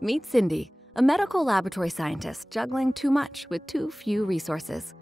Meet Cindy, a medical laboratory scientist juggling too much with too few resources.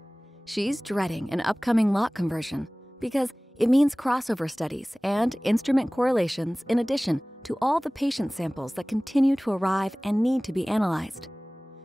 She's dreading an upcoming lot conversion because it means crossover studies and instrument correlations in addition to all the patient samples that continue to arrive and need to be analyzed.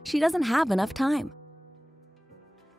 She doesn't have enough time.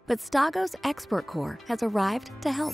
But Stago's ExpertCor has arrived to help,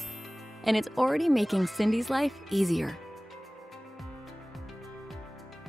and it's already making Cindy's life easier.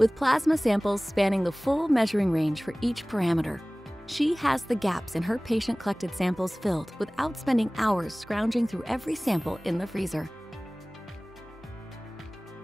With plasma samples spanning the full measuring range for each parameter, she has the gaps in her patient collected samples filled without spending hours scrounging through every sample in the freezer.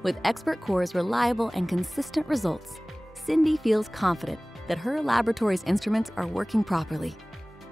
With ExpertCor's reliable and consistent results, Cindy feels confident that her laboratory's instruments are working properly.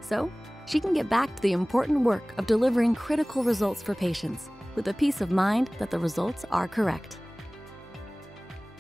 So, she can get back to the important work of delivering critical results for patients with the peace of mind that the results are correct.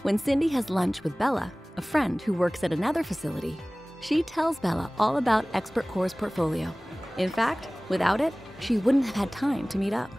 When Cindy has lunch with Bella, a friend who works at another facility, she tells Bella all about ExpertCor's portfolio. In fact, without it, she wouldn't have had time to meet up.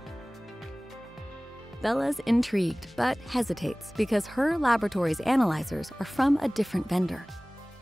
Bella's intrigued but hesitates because her laboratory's analyzers are from a different vendor.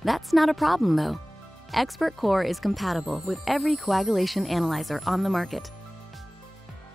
That's not a problem though. ExpertCor is compatible with every coagulation analyzer on the market.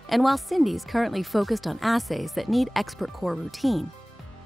And while Cindy's currently focused on assays that need ExpertCor routine,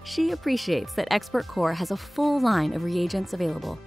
she appreciates that ExpertCor has a full line of reagents available.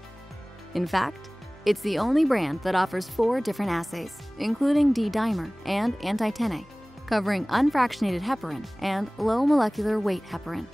In fact, it's the only brand that offers four different assays, including D-dimer and anti-Xa, covering unfractionated heparin and low molecular weight heparin.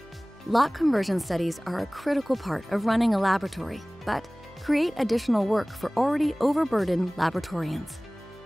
Lot conversion studies are a critical part of running a laboratory, but create additional work for already overburdened laboratorians.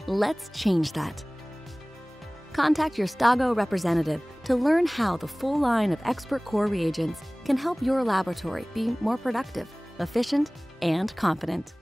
Let's change that. Contact your Stago representative to learn how the full line of ExpertCor reagents can help your laboratory be more productive, efficient, and confident.